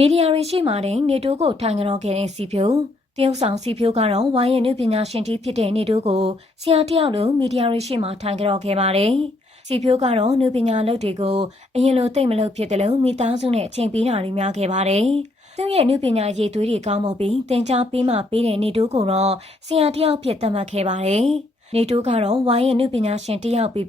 မီဒီယာတွေရှိမှတဲ့နေတိုးကိုထိုင်ကြောခဲ့တဲ့စီဖြိုတရုတ်ဆောင်စီဖြိုကတော့ဝိုင်းရနုပညာရှင်တီဖြစ်တဲ့နေတိုးကိုဆရာတယောက်လိုမီဒီယာတွေရှိမှထိုင်ကြောခဲ့ပါတယ်။စီဖြိုကတော့နုပညာလုပ်တွေကိုအရင်လိုသိမ့်မလို့ဖြစ်တယ်လို့မိသားစုနဲ့အချိန်ပေးတာတွေများခဲ့ပါတယ်။သူ့ရဲ့နုပညာရည်သွေးတွေကောင်းမှုပြီးသင်ကြားပေးမှပေးတဲ့နေတိုးကိုတော့ဆရာတယောက်ဖြစ်သတ်မှတ်ခဲ့ပါတယ်။ နေတိုးကတော့ဝိုင်းရဲ့အနုပညာရှင်တယောက်ပြီး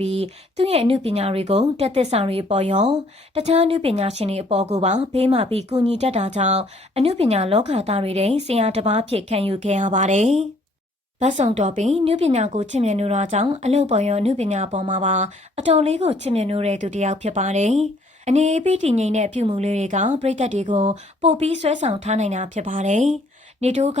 ပြီးသူ့ရဲ့အနုပညာတွေကိုတက်သစ်ဆောင်တွေပေါ်ရောတခြားအနုပညာရှင်တွေအပေါ်ကိုပါဖေးမှပြီးကူညီတတ်တာကြောင့်အနုပညာလောကသားတွေတဲ့ဆရာတစ်ပါးဖြစ်ခံယူခဲ့ရပါတယ်။ဗတ်ဆောင်တော်ပင်နုပညာကိုချစ်မြတ်နိုးတာကြောင့်အလုပ်ပေါ်ရောနုပညာပေါ်မှာပါအတော်လေးကိုချစ်မြတ်နိုးတဲ့သူတစ်ယောက်ဖြစ်ပါတယ်။အနေအပိတည်ငိမ့်တဲ့အပြုမှုလေးတွေကပြိသက်တွေကိုပို့ပြီးဆွဲဆောင်ထားနိုင်တာဖြစ်ပါတယ်။ နေတိုးက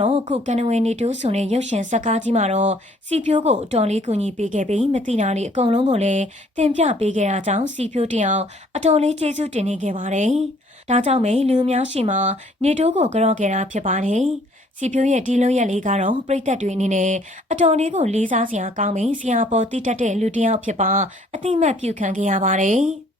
တော့ခုကန်နဝဲနေတိုးဆိုတဲ့ရုပ်ရှင်ဇာတ်ကားကြီးမှာတော့စီဖြိုးကိုအတော်လေးကူညီပေးခဲ့ပြီးမသိတာတွေအကုန်လုံးကိုလည်းတင်ပြပေးခဲ့တာကြောင့်စီဖြိုးတယောက်အတော်လေးကျေးဇူးတင်နေခဲ့ပါတယ်။ဒါကြောင့်ပဲလူအများရှိမှနေတိုးကိုကြော့ခဲ့တာဖြစ်ပါတယ်။စီဖြိုးရဲ့ဒီလုံးရက်လေးကတော့ပြိသက်တွေအနေနဲ့အတော်လေးကိုလေးစားစရာကောင်းပြီးဆရာပေါ်တိတက်တဲ့လူတစ်ယောက်ဖြစ်ပါအတိမတ်ပြုခံခဲ့ရပါတယ်။